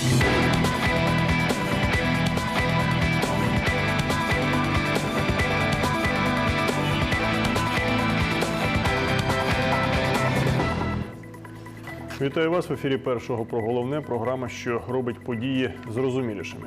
Вітаю вас в ефірі першого про головне програма, що робить події зрозумілішими.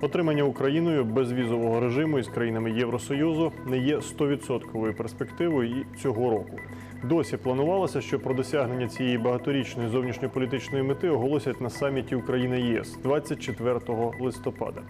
Отримання Україною безвізового режиму із країнами Євросоюзу не є 100% перспективою і цього року. Досі планувалося, що про досягнення цієї багаторічної зовнішньополітичної мети оголосять на саміті Україна ЄС 24 листопада.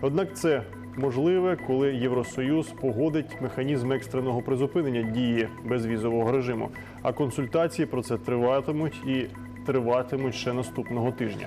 Однак це можливе, коли Євросоюз погодить механізм екстреного призупинення дії безвізового режиму. А консультації про це триватимуть і триватимуть ще наступного тижня.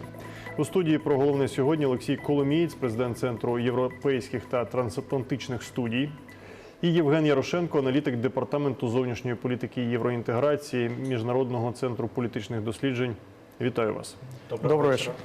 У студії про головне сьогодні Олексій Коломієць, президент Центру європейських та трансатлантичних студій. І Євген Ярошенко, аналітик департаменту зовнішньої політики і євроінтеграції Міжнародного центру політичних досліджень. Вітаю вас. Доброго вечора.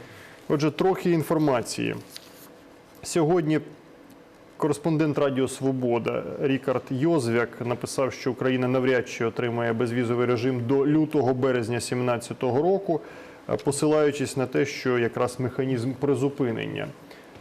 Отже, трохи інформації. Сьогодні кореспондент Радіо Свобода Рікард Йозвяк написав, що Україна навряд чи отримає безвізовий режим до лютого березня 2017 року, посилаючись на те, що якраз механізм призупинення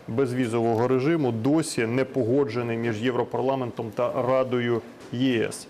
безвізового режиму досі не погоджений між Європарламентом та Радою ЄС.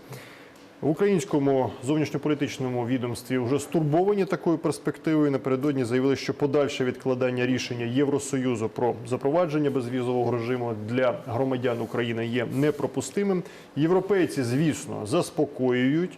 В українському зовнішньополітичному відомстві вже стурбовані такою перспективою. Напередодні заявили, що подальше відкладання рішення Євросоюзу про запровадження безвізового режиму для громадян України є непропустимим. Європейці, звісно, заспокоюють.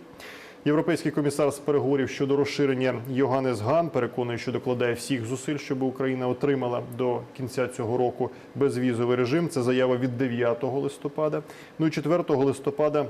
Європейський комісар з переговорів щодо розширення Йоганнес Ган переконує, що докладає всіх зусиль, щоб Україна отримала до кінця цього року безвізовий режим. Це заява від 9 листопада. Ну і 4 листопада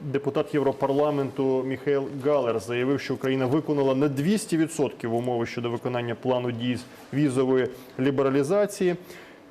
депутат Європарламенту Міхайл Галер заявив, що Україна виконала на 200% умови щодо виконання плану дій з візової лібералізації.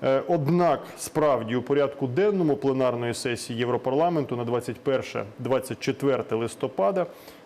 Е, Однак, справді, у порядку денному пленарної сесії Європарламенту на 21-24 листопада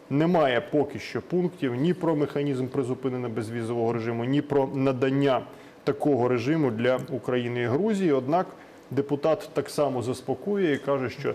немає поки що пунктів ні про механізм призупинення безвізового режиму, ні про надання такого режиму для України і Грузії. Однак депутат так само заспокоює і каже, що е,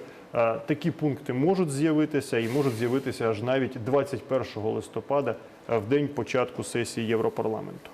такі пункти можуть з'явитися і можуть з'явитися аж навіть 21 листопада, е, в день початку сесії Європарламенту.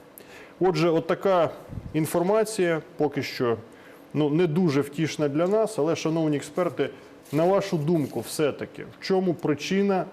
Отже, от така інформація поки що ну, не дуже втішна для нас, але, шановні експерти, на вашу думку, все-таки, в чому причина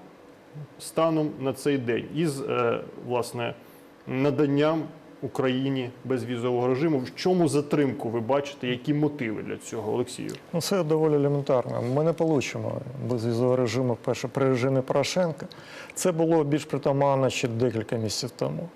станом на цей день із е, власне наданням Україні безвізового режиму? В чому затримку ви бачите? Які мотиви для цього, Олексію? Ну, це доволі елементарно. Ми не отримаємо безвізового режиму перше при режимі Порошенка. Це було більш притаманно ще декілька місяців тому.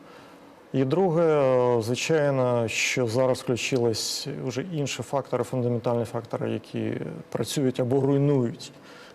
І друге, звичайно, що зараз включились вже інші фактори, фундаментальні фактори, які працюють або руйнують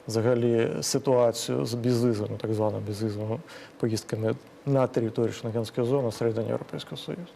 взагалі ситуацію з безвізом, так званими безвізовими поїздками на територію Шенгенської зони всередині Європейського Союзу.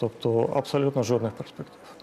Тобто абсолютно жодних перспектив.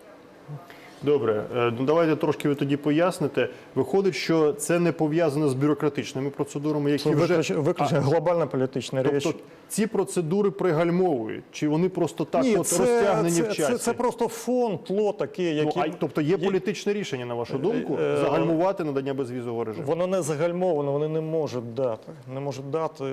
Добре, е, ну давайте трошки ви тоді поясните. Виходить, що це не пов'язано з бюрократичними процедурами, які вже виключно, глобальна політична річ. тобто ці процедури пригальмовують, чи вони просто так Ні, от це, розтягнені це, в часі? Це, це просто фон, тло таке, Ну, а, тобто є політичне рішення, на вашу думку, е, загальмувати надання безвізового режиму. воно не загальмовано, вони не можуть дати. Не можуть дати е,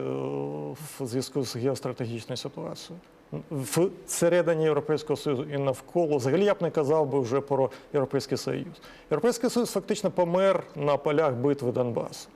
в зв'язку з геостратегічною ситуацією. В середині Європейського Союзу і навколо, взагалі я б не казав би вже про Європейський Союз. Європейський Союз фактично помер на полях битви Донбасу.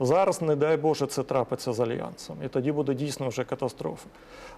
Зараз, не дай Боже, це трапиться з альянсом, і тоді буде дійсно вже катастрофа.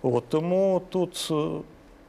От, тому тут е,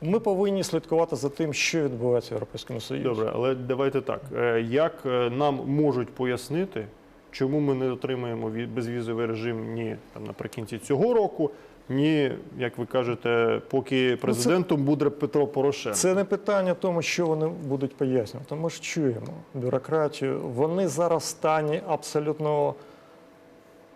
ми повинні слідкувати за тим, що відбувається в Європейському Союзі. Добре, але давайте так. Е, Як е, нам можуть пояснити, чому ми не отримаємо безвізовий режим ні там наприкінці цього року, ні, як ви кажете, поки президентом буде Петро Порошенко? Це не питання тому, що вони будуть пояснювати. Ми ж чуємо бюрократію. Вони зараз в стані абсолютно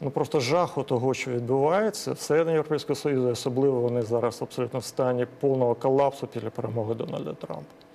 ну просто жаху того, що відбувається всередині Європейського Союзу. Особливо вони зараз абсолютно в стані повного колапсу після перемоги Дональда Трампа.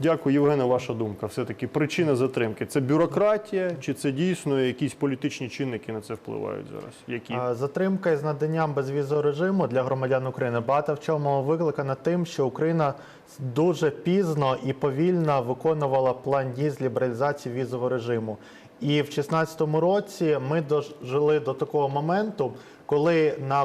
Дякую, Євгена. Ваша думка. Все-таки причина затримки це бюрократія, чи це дійсно якісь політичні чинники на це впливають зараз? Які Затримка із наданням безвізового режиму для громадян України багато в чому викликана тим, що Україна дуже пізно і повільно виконувала план дій з лібералізації візового режиму. І в 2016 році ми дожили до такого моменту, коли на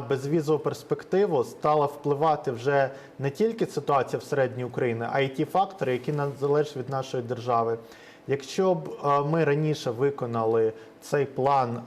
безвізову перспективу стала впливати вже не тільки ситуація всередині України, а й ті фактори, які залежать від нашої держави. Якщо б е, ми раніше виконали цей план, е,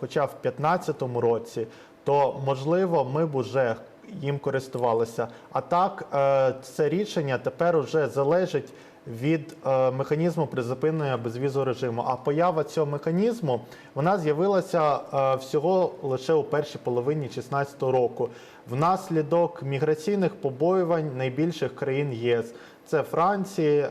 хоча в 2015 році, то можливо ми б уже їм користувалися. А так, е, це рішення тепер уже залежить від е, механізму призупинення безвізового режиму. А поява цього механізму вона з'явилася е, всього лише у першій половині 2016 року внаслідок міграційних побоювань найбільших країн ЄС. Це Франції,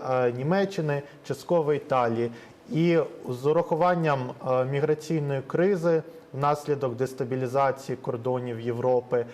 е, Німеччини, частково Італії. І з урахуванням міграційної кризи внаслідок дестабілізації кордонів Європи.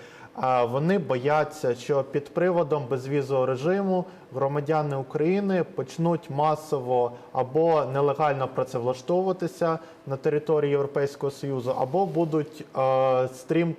Вони бояться, що під приводом безвізового режиму громадяни України почнуть масово або нелегально працевлаштовуватися на території Європейського Союзу, або будуть е, стрім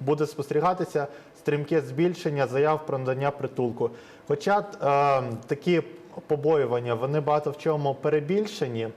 буде спостерігатися стрімке збільшення заяв про надання притулку. Хоча е, такі побоювання вони багато в чому перебільшені.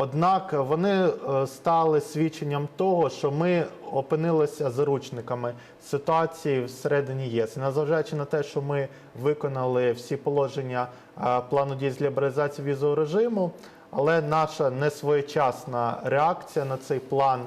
Однак вони е, стали свідченням того, що ми опинилися заручниками ситуації всередині ЄС. Незважаючи на те, що ми виконали всі положення е, плану дій з лібералізації візового режиму, але наша несвоєчасна реакція на цей план,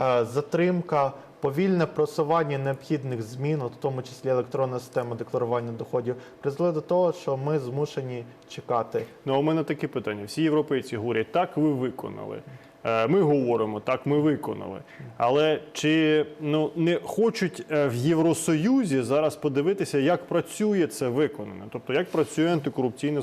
е, затримка, повільне просування необхідних змін, от в тому числі електронна система декларування доходів, призвели до того, що ми змушені чекати. Ну, а у мене таке питання. Всі європейці говорять, так ви виконали. Е, Ми говоримо, так ми виконали. Але чи ну не хочуть е, в Євросоюзі зараз подивитися, як працює це виконане? Тобто, як працює антикорупційне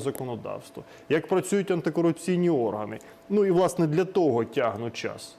законодавство, як працюють антикорупційні органи? Ну і власне для того тягнуть час.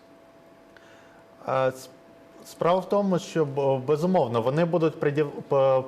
Справа в тому, що безумовно вони будуть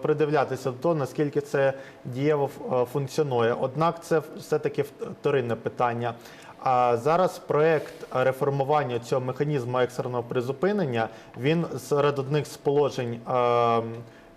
придивлятися до того, наскільки це дієво е, функціонує. Однак це все-таки вторинне питання. А зараз проект реформування цього механізму екстреного призупинення він серед одних з положень.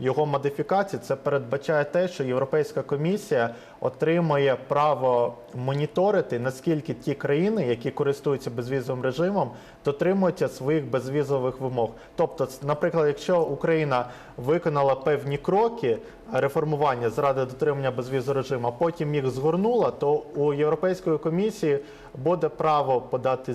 Його модифікації це передбачає те, що Європейська комісія отримує право моніторити, наскільки ті країни, які користуються безвізовим режимом, дотримуються своїх безвізових вимог. Тобто, наприклад, якщо Україна виконала певні кроки реформування заради дотримання безвізового режиму, а потім їх згорнула, то у Європейської комісії буде право подати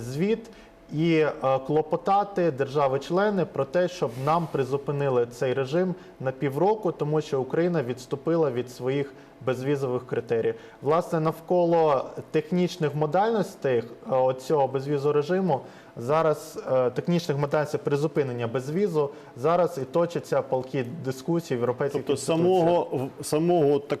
звіт і е, клопотати держави-члени про те, щоб нам призупинили цей режим на півроку, тому що Україна відступила від своїх безвізових критеріїв. Власне, навколо технічних модальностей е, оцього безвізового режиму зараз е, технічних модальностей призупинення безвізу зараз і точаться палкі дискусії в європейських Тобто самого самого так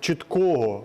чіткого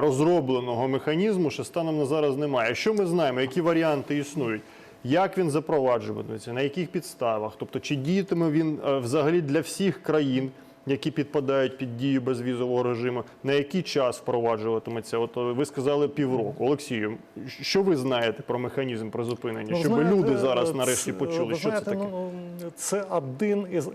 розробленого механізму ще станом на зараз немає. Що ми знаємо, які варіанти існують? Як він запроваджуватиметься, на яких підставах? Тобто, чи діятиме він е, взагалі для всіх країн, які підпадають під дію безвізового режиму, на який час впроваджуватиметься? От е, ви сказали півроку. Олексію, що ви знаєте про механізм призупинення, щоб знаєте, люди зараз е, нарешті почули, що це таке? ну, це один із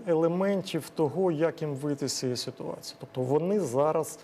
елементів того, як їм вийти з цієї ситуації. Тобто вони зараз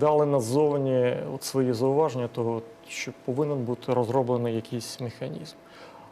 дали назовні от свої зауваження того, що повинен бути розроблений якийсь механізм.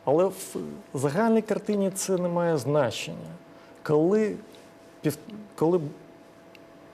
Але в загальній картині це не має значення. Коли, коли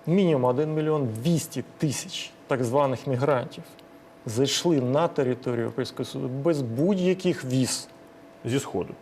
мінімум 1 мільйон 200 тисяч так званих мігрантів зайшли на територію Європейського Союзу без будь-яких віз. Зі сходу.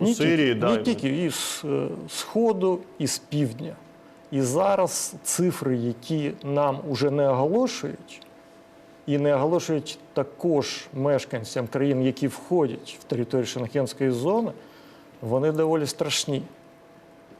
Не Сирії, да, не тільки із е, Сходу, і з півдня. І зараз цифри, які нам уже не оголошують, і не оголошують також мешканцям країн, які входять в територію Шенгенської зони, вони доволі страшні.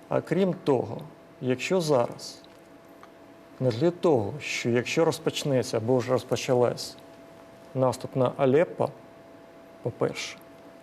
А крім того, якщо зараз не для того, що якщо розпочнеться або вже розпочалась наступ на Алеппо, по-перше,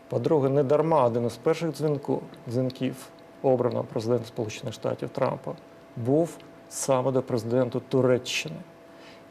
по-друге, не дарма один із перших дзвінку, дзвінків обраного президента Сполучених Штатів Трампа був саме до президента Туреччини.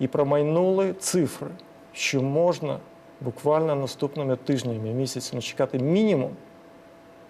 І промайнули цифри, що можна буквально наступними тижнями, місяцями чекати мінімум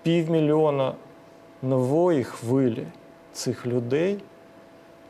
півмільйона нової хвилі цих людей.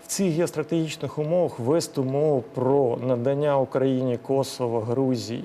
В цих геостратегічних умовах вести мову про надання Україні, Косово, Грузії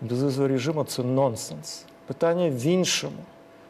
безвізового режиму це нонсенс. Питання в іншому.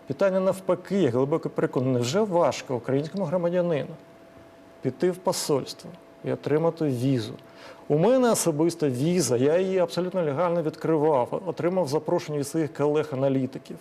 Питання навпаки, я глибоко переконаний, вже важко українському громадянину піти в посольство і отримати візу. У мене особисто віза, я її абсолютно легально відкривав, отримав запрошення від своїх колег-аналітиків.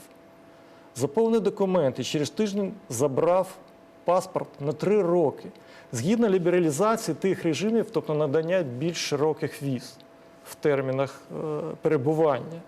Заповнив документи, через тиждень забрав паспорт на три роки. Згідно лібералізації тих режимів, тобто надання більш широких віз в термінах е, перебування.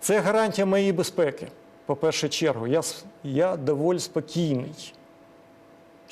Це гарантія моєї безпеки. По першу чергу, я, я доволі спокійний,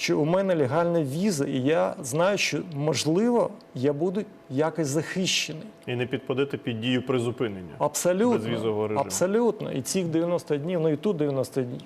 що у мене легальна віза, і я знаю, що можливо я буду якось захищений. І не підпадете під дію призупинення. Абсолютно. Безвізового режиму. Абсолютно. І цих 90 днів, ну і тут 90 днів.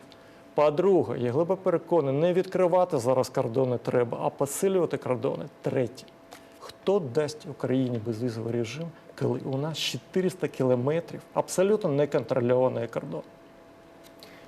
По-друге, я глибоко переконаний, не відкривати зараз кордони треба, а посилювати кордони. Третє. Хто дасть Україні безвізовий режим, коли у нас 400 кілометрів абсолютно неконтрольований кордон?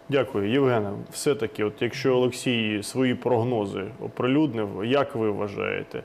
Дякую, Євгене. Все-таки, от якщо Олексій свої прогнози оприлюднив, як ви вважаєте?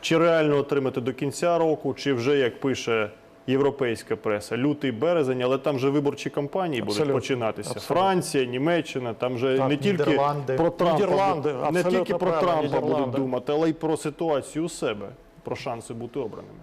Чи реально отримати до кінця року, чи вже як пише європейська преса, лютий березень, але там же виборчі кампанії будуть Абсолютно. починатися. Абсолютно. Франція, Німеччина, там же Так, не тільки Нідерланди. про Трампа, Нідерланди, не тільки про Трампа будуть думати, але й про ситуацію у себе, про шанси бути обраними.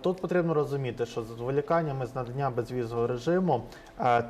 Тут потрібно розуміти, що зволіканнями з надання безвізового режиму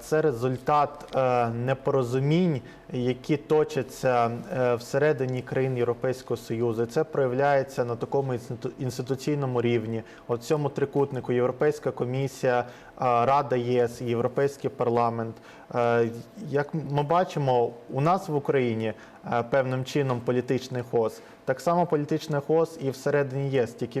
це результат е, непорозумінь, які точаться е, всередині країн Європейського Союзу. І Це проявляється на такому інституційному рівні. В цьому трикутнику Європейська комісія, Рада ЄС, Європейський парламент. Е, Як ми бачимо, у нас в Україні е, певним чином політичний хоз. Так само політичний хоз і всередині ЄС, тільки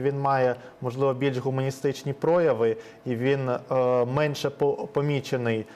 він має можливо більш гуманістичні прояви, і він е, менше помічений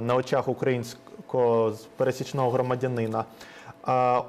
на очах українського пересічного громадянина.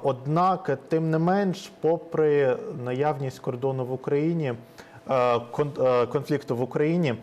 Однак, тим не менш, попри наявність кордону в Україні, кон- конфлікту в Україні,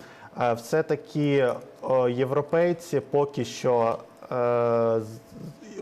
е, все-таки е, європейці поки що е,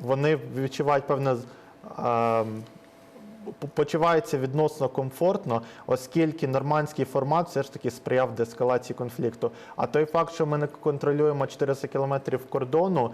вони відчувають певне з- е, почуваються відносно комфортно, оскільки нормандський формат все ж таки сприяв деескалації конфлікту. А той факт, що ми не контролюємо 400 кілометрів кордону,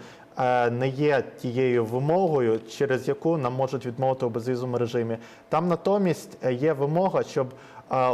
не є тією вимогою, через яку нам можуть відмовити у безвізовому режимі. Там натомість є вимога, щоб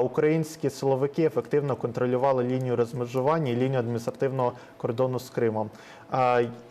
українські силовики ефективно контролювали лінію розмежування і лінію адміністративного кордону з Кримом.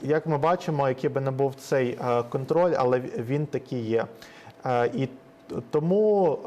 Як ми бачимо, який би не був цей контроль, але він такий є. І тому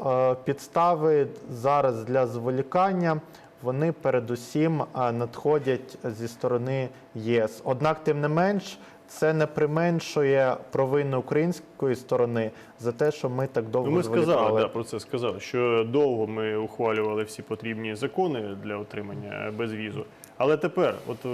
підстави зараз для зволікання вони передусім надходять зі сторони ЄС. Однак, тим не менш, це не применшує провини української сторони за те, що ми так довго Ну, ми сказали да, про це сказали, що довго ми ухвалювали всі потрібні закони для отримання безвізу. Але тепер, от е,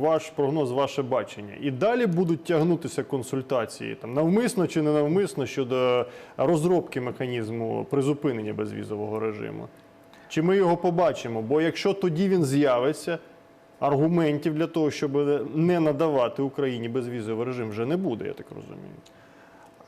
ваш прогноз, ваше бачення, і далі будуть тягнутися консультації там навмисно чи не навмисно щодо розробки механізму призупинення безвізового режиму. Чи ми його побачимо? Бо якщо тоді він з'явиться, аргументів для того, щоб не надавати Україні безвізовий режим, вже не буде, я так розумію.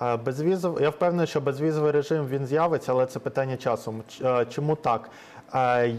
Е, Безвізов, я впевнений, що безвізовий режим він з'явиться, але це питання часу. Е, Чому так? Е,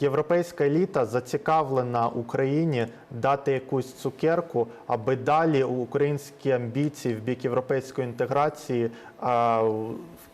Європейська еліта зацікавлена Україні дати якусь цукерку, аби далі українські амбіції в бік європейської інтеграції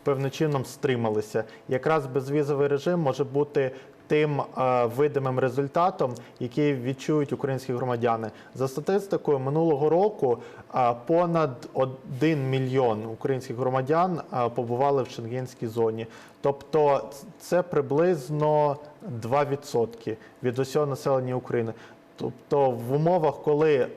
певним чином стрималися. Якраз безвізовий режим може бути тим е, видимим результатом, який відчують українські громадяни. За статистикою минулого року е, понад 1 мільйон українських громадян е, побували в шенгенській зоні. Тобто це приблизно 2% від усього населення України. Тобто в умовах, коли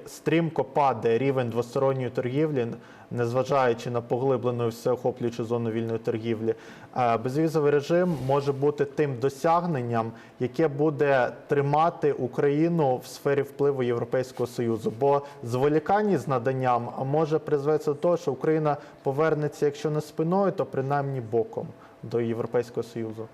стрімко падає рівень двосторонньої торгівлі, незважаючи на поглиблену всеохоплюючу зону вільної торгівлі, е, безвізовий режим може бути тим досягненням, яке буде тримати Україну в сфері впливу Європейського Союзу. Бо зволікання з наданням може призвести до того, що Україна повернеться, якщо не спиною, то принаймні боком до Європейського Союзу.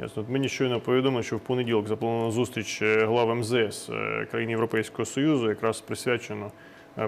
Ясно. Мені щойно повідомили, що в понеділок запланована зустріч е, глав МЗС е, країн Європейського Союзу, якраз присвячено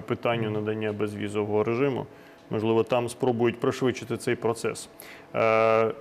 питанню надання безвізового режиму. Можливо, там спробують пришвидшити цей процес. Е,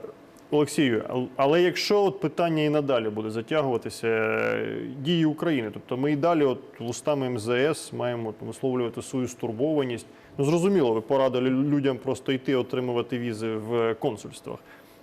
Олексію, але якщо от питання і надалі буде затягуватися е, дії України, тобто ми і далі, от вустами МЗС, маємо от висловлювати свою стурбованість. Ну зрозуміло, ви порадили людям просто йти отримувати візи в консульствах.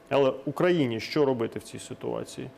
Але Україні що робити в цій ситуації?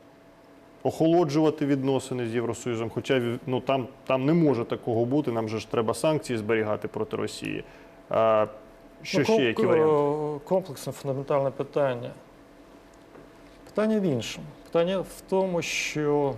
Охолоджувати відносини з Євросоюзом, хоча ну, там, там не може такого бути, нам же ж треба санкції зберігати проти Росії. А, що Ну, ще, які варіанти? е, Комплексне фундаментальне питання. Питання в іншому. Питання в тому, що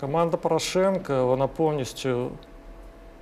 команда Порошенка вона повністю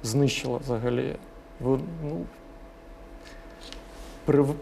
знищила взагалі. Ну,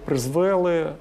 призвели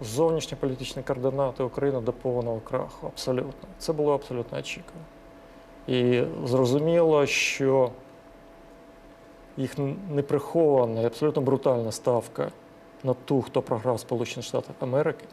зовнішньополітичні координати України до повного краху. Абсолютно. Це було абсолютно очікувано. І зрозуміло, що їх неприхована і абсолютно брутальна ставка на ту, хто програв Сполучені Штати Америки,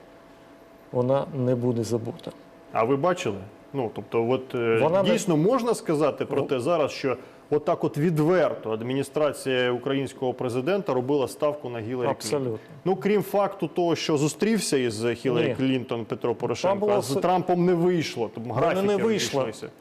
вона не буде забута. А ви бачили? Ну тобто, от е, Вона не- дійсно можна сказати про те зараз, що отак, от відверто адміністрація українського президента робила ставку на Гіларі Клінтон. Ну крім факту того, що зустрівся із Хіларі Ні. Клінтон Петро Порошенко, було а з Трампом не вийшло. Тому графіки не вийшло. розійшлися.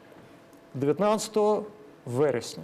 19 вересня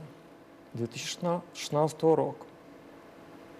2016 року,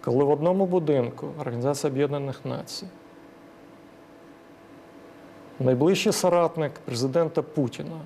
коли в одному будинку Організація Об'єднаних Націй найближчий соратник президента Путіна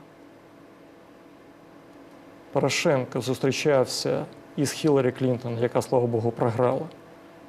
Порошенко зустрічався із Хіларі Клінтон, яка, слава Богу, програла,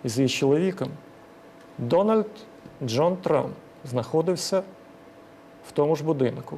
і з її чоловіком, Дональд Джон Трамп знаходився в тому ж будинку.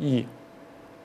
І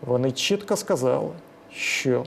вони чітко сказали, що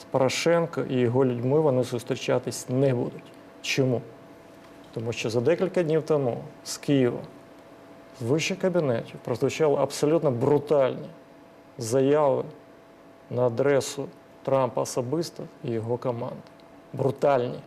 з Порошенко і його людьми вони зустрічатись не будуть. Чому? Тому що за декілька днів тому з Києва, вищих кабінетів, прозвучали абсолютно брутальні заяви на адресу Трампа особисто і його команди. Брутальні.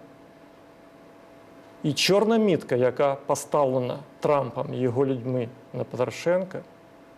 І чорна мітка, яка поставлена Трампом і його людьми на Порошенка,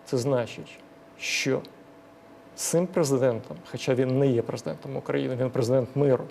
це значить, що цим президентом, хоча він не є президентом України, він президент миру,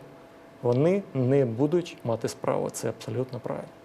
вони не будуть мати справу. Це абсолютно правильно.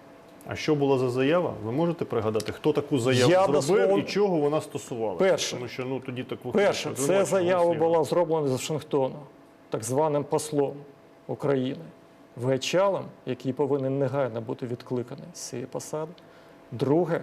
А що була за заява? Ви можете пригадати, хто таку заяву Я зробив дословно- і чого вона стосувалася? Перше. Тому що ну тоді так виходить. Перше, це звинувачення заява була зроблена з Вашингтона, так званим послом України Вечалом, який повинен негайно бути відкликаний з цієї посади. Друге,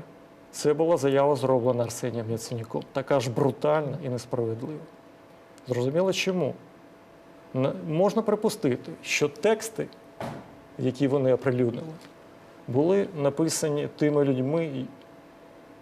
це була заява зроблена Арсенієм Яценюком, така ж брутальна і несправедлива. Зрозуміло чому? Можна припустити, що тексти, які вони оприлюднили, були написані тими людьми,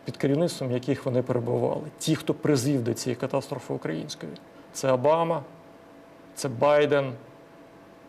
під керівництвом яких вони перебували. Ті, хто призвів до цієї катастрофи української. Це Обама, це Байден,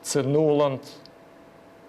це Нуланд,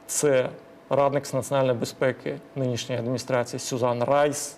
це радник з національної безпеки нинішньої адміністрації Сюзан Райс,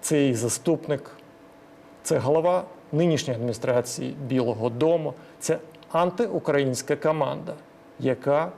це її заступник, це голова нинішньої адміністрації Білого Дому. Це антиукраїнська команда, яка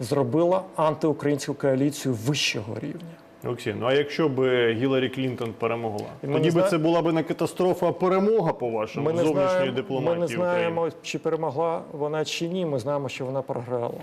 зробила антиукраїнську коаліцію вищого рівня. Олексій, ну а якщо б Гіларі Клінтон перемогла, ми тоді би зна- це була б не катастрофа, а перемога по вашому Ми зовнішньої знаємо, дипломатії ми не знаємо, України. чи перемогла вона чи ні. Ми знаємо, що вона програла.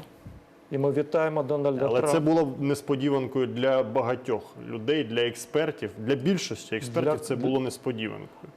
І ми вітаємо Дональда Але Трампа. це було б несподіванкою для багатьох людей, для експертів, для більшості експертів Для- це було несподіванкою.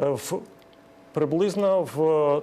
Е, В, приблизно в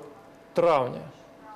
травні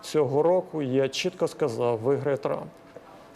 цього року я чітко сказав, виграє Трамп.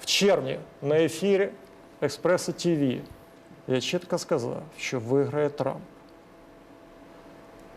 В червні на ефірі Експреса ТВ я чітко сказав, що виграє Трамп.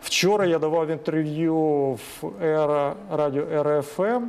Вчора я давав інтерв'ю в Ера, радіо РФМ.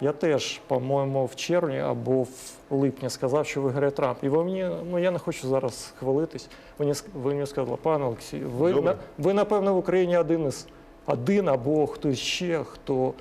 Я теж, по-моєму, в червні або в липні сказав, що виграє Трамп. І ви мені, ну я не хочу зараз хвалитись. Ви мені, ви мені сказали, пане Олексій, ви, ви, напевно, в Україні один із один або хтось ще, хто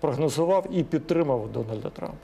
прогнозував і підтримав Дональда Трампа.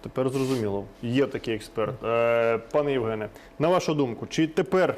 Тепер зрозуміло, є такий експерт. Е, пане Євгене, на вашу думку, чи тепер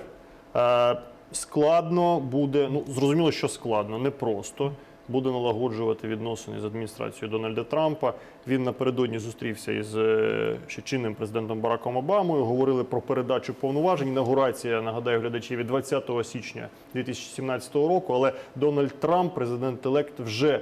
е, складно буде, ну зрозуміло, що складно, непросто буде налагоджувати відносини з адміністрацією Дональда Трампа. Він напередодні зустрівся із е, ще чинним президентом Бараком Обамою. Говорили про передачу повноважень. Інаугурація, нагадаю, глядачі 20 січня 2017 року. Але Дональд Трамп, президент елект, вже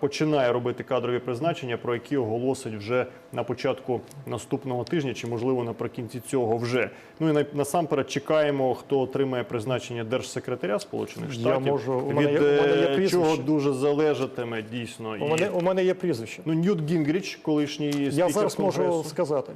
починає робити кадрові призначення, про які оголосить вже на початку наступного тижня, чи можливо наприкінці цього вже. Ну і насамперед чекаємо, хто отримає призначення держсекретаря Сполучених Штатів. Я можу- у мене від у мене є е, чого дуже залежатиме дійсно. У мене, у мене є прізвище. Ну, Ньют Гінгріч, колишній спікер Я зараз можу Конгресу. сказати.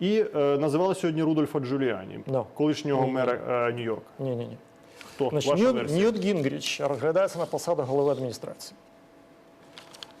І е, називали сьогодні Рудольфа Джуліані, Да. колишнього Ні. мера е, Нью-Йорка. Ні, ні, ні. Хто? Значить, Ваша Ньют, версія? Ньют Гінгріч розглядається на посаду голови адміністрації.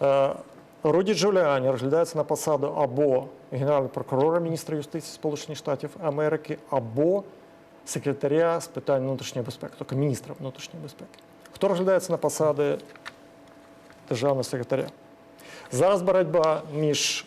Е, Руді Джуліані розглядається на посаду або генерального прокурора, міністра юстиції Сполучених Штатів Америки, або секретаря з питань внутрішньої безпеки, тобто міністра внутрішньої безпеки. Хто розглядається на посади державного секретаря? Зараз боротьба між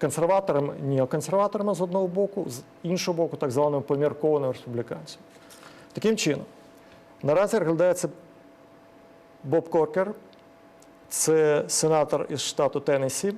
консерваторами, неоконсерваторами з одного боку, з іншого боку, так званими поміркованими республіканцями. Таким чином, наразі розглядається Боб Коркер, це сенатор із штату Теннессі.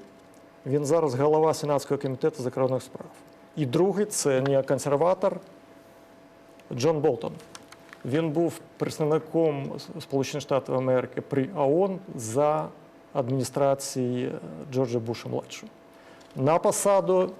Він зараз голова Сенатського комітету закордонних справ. І другий це неоконсерватор Джон Болтон. Він був представником Сполучених Штатів Америки при ООН за адміністрації Джорджа Буша младшого. На посаду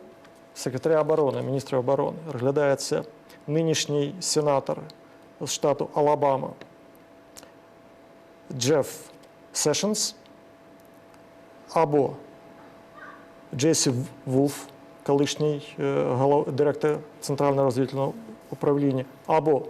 секретаря оборони, міністра оборони розглядається нинішній сенатор з штату Алабама Джеф Сешенс або Джесі Вулф, колишній е, голов- директор Центрального розвідувального управління, або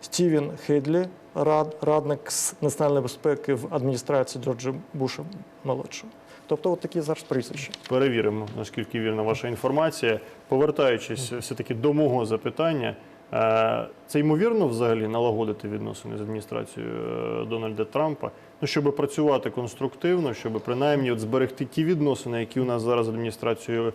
Стівен Хедлі, рад, радник з національної безпеки в адміністрації Джорджа Буша молодшого. Тобто, от такі зараз прізвища. Перевіримо, наскільки вірна ваша інформація. Повертаючись все-таки до мого запитання, е, це ймовірно взагалі налагодити відносини з адміністрацією е, Дональда Трампа, ну, щоб працювати конструктивно, щоб принаймні от зберегти ті відносини, які у нас зараз з адміністрацією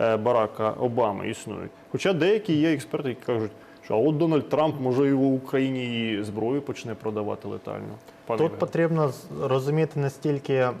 е, Барака Обами існують. Хоча деякі є експерти, які кажуть, а от Дональд Трамп може і в Україні і зброю почне продавати летально. Пане Тут Євгене. потрібно розуміти не стільки е,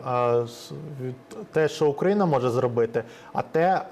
те, що Україна може зробити, а те,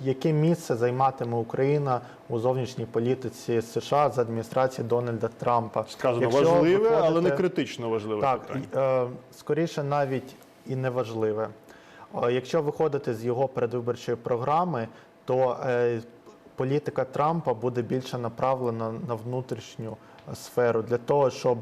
яке місце займатиме Україна у зовнішній політиці США з адміністрації Дональда Трампа. сказано Якщо важливе, але не критично важливе Так, питання. е, скоріше навіть і неважливе. Е, Якщо виходити з його передвиборчої програми, то е, політика Трампа буде більше направлена на внутрішню сферу для того, щоб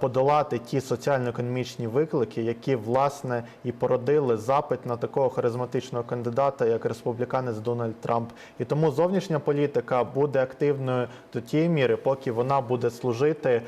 подолати ті соціально-економічні виклики, які власне і породили запит на такого харизматичного кандидата, як республіканець Дональд Трамп. І тому зовнішня політика буде активною до тієї міри, поки вона буде служити е,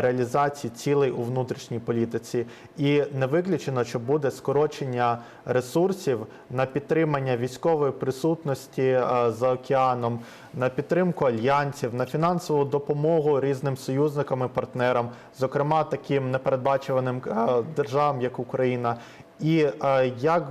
реалізації цілей у внутрішній політиці. І не виключено, що буде скорочення ресурсів на підтримання військової присутності е, за океаном, на підтримку альянсів, на фінансову допомогу різним союзникам і партнерам, зокрема таким непередбачуваним е, державам, як Україна. І е, як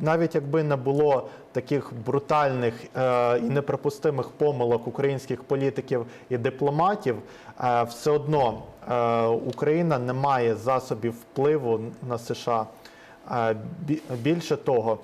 навіть якби не було таких брутальних е, і неприпустимих помилок українських політиків і дипломатів, все одно Україна не має засобів впливу на США. Більше того,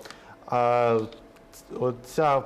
ця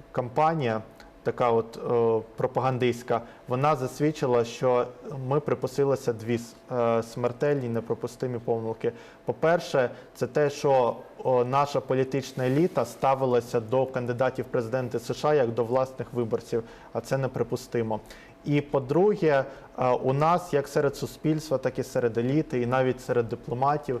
кампанія, така от о, пропагандистська, вона засвідчила, що ми припустилися дві е, смертельні неприпустимі помилки. По-перше, це те, що о, наша політична еліта ставилася до кандидатів президенти США як до власних виборців, а це неприпустимо. І по-друге, е, у нас, як серед суспільства, так і серед еліти, і навіть серед дипломатів,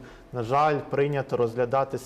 на жаль, прийнято розглядати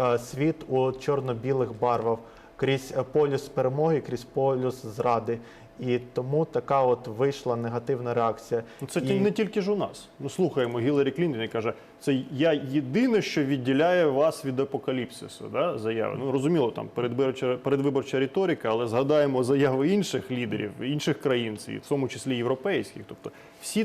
е, світ у чорно-білих барвах крізь е, полюс перемоги, крізь полюс зради. І тому така от вийшла негативна реакція. Ну, Це І- не тільки ж у нас. Ну слухаємо Гіларі Клінтон і каже, це я єдине, що відділяє вас від апокаліпсису. Да? Заяви. Ну розуміло, там передвиборча, передвиборча риторика, але згадаємо заяви інших лідерів, інших країн, в тому числі європейських. Тобто всі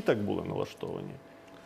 так були налаштовані.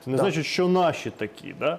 Це не Так. значить, що наші такі, да?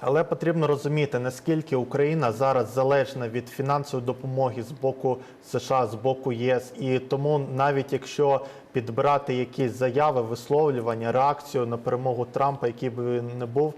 Але потрібно розуміти, наскільки Україна зараз залежна від фінансової допомоги з боку США, з боку ЄС. І тому навіть якщо підбирати якісь заяви, висловлювання, реакцію на перемогу Трампа, який би він не був,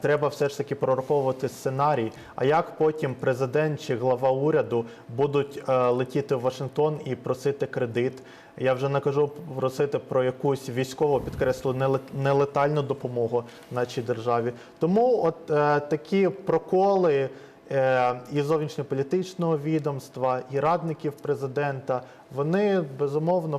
треба все ж таки прораховувати сценарій. А як потім президент чи глава уряду будуть е, летіти в Вашингтон і просити кредит? Я вже не кажу просити про якусь військову підкреслю неле- нелетальну допомогу нашій державі. Тому от е, такі проколи е, і зовнішньополітичного відомства, і радників президента, вони безумовно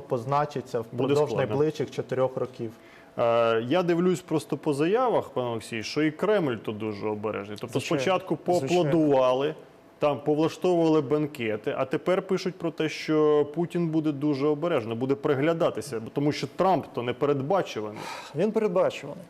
позначаться впродовж найближчих чотирьох років. Е, Я дивлюсь просто по заявах, пане Олексій, що і Кремль тут дуже обережний. Тобто Звичайно. спочатку Звичайно. поаплодували, там повлаштовували бенкети, а тепер пишуть про те, що Путін буде дуже обережно, буде приглядатися, тому що Трамп то не передбачуваний. Він передбачуваний.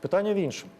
Питання в іншому.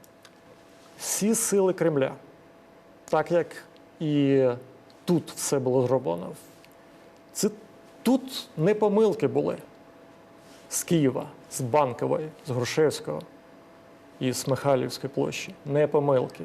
Всі сили Кремля, так як і тут все було зроблено, це, тут не помилки були з Києва, з Банкової, з Грушевського і з Михайлівської площі. Не помилки.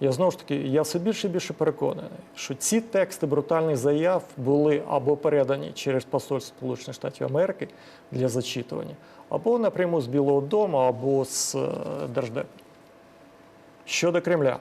Я знову ж таки, я все більше і більше переконаний, що ці тексти брутальних заяв були або передані через посольство Сполучених Штатів Америки для зачитування, або напряму з Білого Дому, або з е, Держдепу. Щодо Кремля,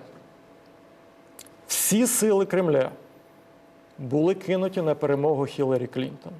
всі сили Кремля були кинуті на перемогу Хіларі Клінтон.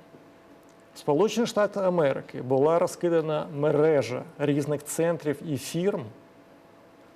В Сполучених Штатах Америки була розкидана мережа різних центрів і фірм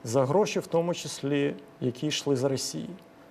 за гроші, в тому числі, які йшли з Росії,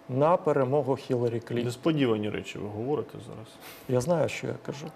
на перемогу Хіларі Клінтон. Несподівані речі ви говорите зараз. Я знаю, що я кажу.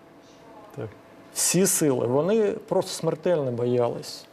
Так. Всі сили, вони просто смертельно боялись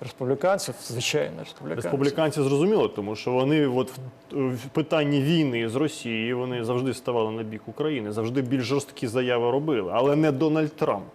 республіканців, звичайно, республіканців. Республіканці зрозуміло, тому що вони от в, в питанні війни з Росією вони завжди ставали на бік України, завжди більш жорсткі заяви робили, але не Дональд Трамп,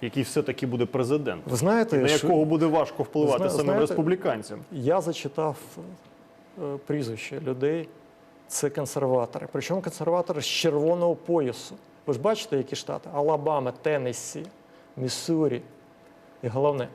який все-таки буде президентом. Ви знаєте, на що якого буде важко впливати Зна- самим знаєте- республіканцям. я зачитав е, прізвища людей, це консерватори. Причому консерватори з червоного поясу. Ви ж бачите, які штати? Алабама, Теннессі, Міссурі. І головне,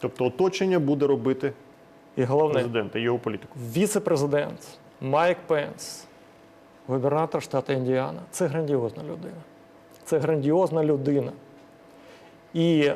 Тобто оточення буде робити і головне, президента, його політику. віце-президент Майк Пенс, губернатор штату Індіана. Це грандіозна людина. Це грандіозна людина. І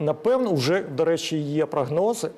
напевно, вже, до речі, є прогнози,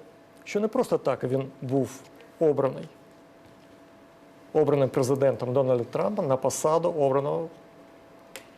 що не просто так він був обраний. Обраним президентом Дональда Трампа на посаду обраного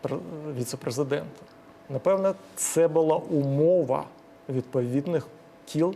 пр- віце-президента. Напевно, це була умова відповідних кіл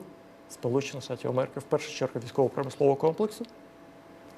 Сполучених Штатів Америки, в першу чергу військово-промислового комплексу,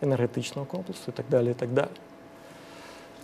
енергетичного комплексу і так далі. І так далі.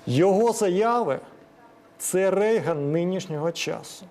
Його заяви це Рейган нинішнього часу.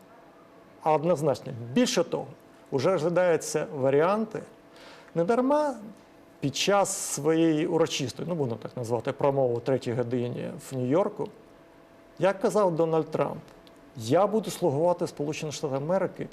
А однозначно, більше того, вже розглядаються варіанти не дарма під час своєї урочистої, ну будемо так назвати, промови у третій годині в Нью-Йорку, як казав Дональд Трамп, я буду слугувати Сполучених Штатів Америки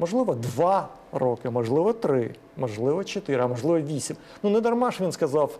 можливо, два роки, можливо, три, можливо, чотири, а можливо, вісім. Ну не дарма ж він сказав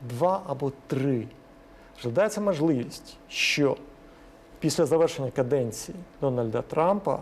два або три. Розглядається можливість, що після завершення каденції Дональда Трампа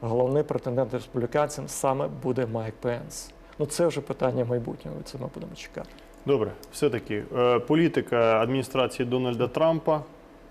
головний претендент республіканцям саме буде Майк Пенс. Ну це вже питання майбутнього, це ми будемо чекати. Добре, все-таки е, політика адміністрації Дональда Трампа.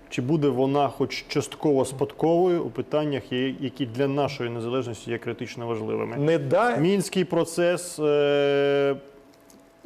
Чи буде вона хоч частково спадковою у питаннях, які для нашої незалежності є критично важливими? Не дай Мінський процес, е,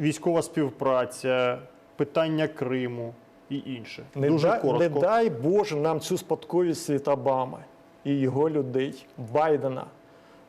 військова співпраця, питання Криму і інше. Не, Дуже дай, коротко. не дай Боже нам цю спадковість від Обами і його людей, Байдена.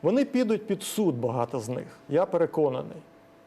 Вони підуть під суд, багато з них. Я переконаний.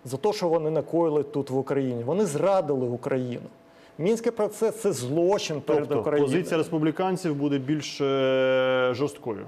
За те, що вони накоїли тут в Україні. Вони зрадили Україну. Мінський процес це злочин перед Тобто Україною. позиція республіканців буде більш е, жорсткою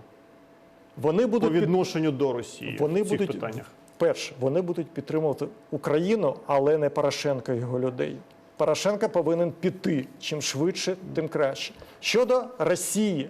Вони по будуть під... відношенню до Росії вони в цих будуть питаннях. перше, вони будуть підтримувати Україну, але не Порошенка і його людей. Порошенко повинен піти. Чим швидше, тим краще. Щодо Росії,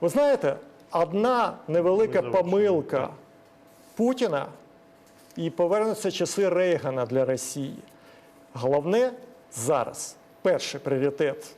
ви знаєте, одна невелика помилка. Путіна і повернуться часи Рейгана для Росії. Головне зараз, перший пріоритет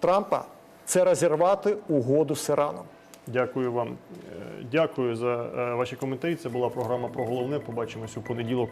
Трампа це розірвати угоду з Іраном. Дякую вам. Е, Дякую за е, ваші коментарі. Це була програма про головне. Побачимось у понеділок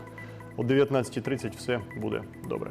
о 19.30. Все буде добре.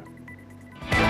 Bye.